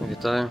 Вітаю.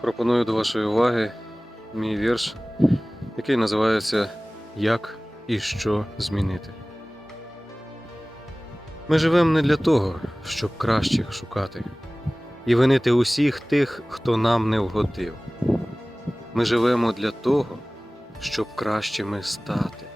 Пропоную до вашої уваги мій вірш, який називається Як і що змінити. Ми живемо не для того, щоб кращих шукати і винити усіх тих, хто нам не вгодив. Ми живемо для того, щоб кращими стати,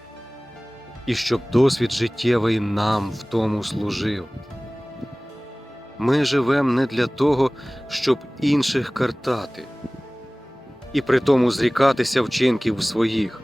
і щоб досвід життєвий нам в тому служив. Ми живемо не для того, щоб інших картати, і при тому зрікатися вчинків своїх.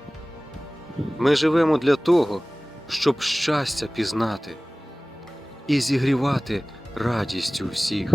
Ми живемо для того, щоб щастя пізнати і зігрівати радістю всіх.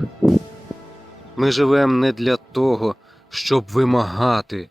Ми живемо не для того, щоб вимагати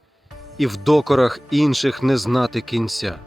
і в докорах інших не знати кінця.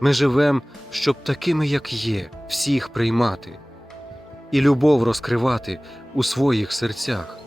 Ми живемо, щоб такими, як є, всіх приймати і любов розкривати у своїх серцях.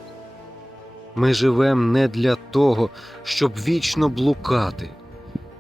Ми живемо не для того, щоб вічно блукати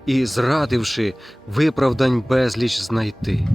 і, зрадивши, виправдань безліч знайти.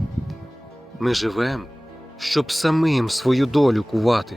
Ми живемо, щоб самим свою долю кувати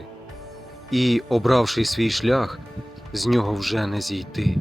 і, обравши свій шлях, з нього вже не зійти.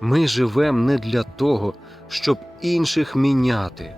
Ми живемо не для того, щоб інших міняти,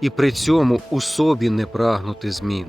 і при цьому у собі не прагнути змін.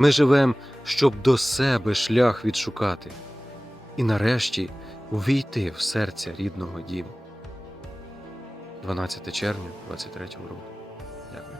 Ми живемо, щоб до себе шлях відшукати і нарешті увійти в серце рідного діму. 12 червня 23 року. Дякую.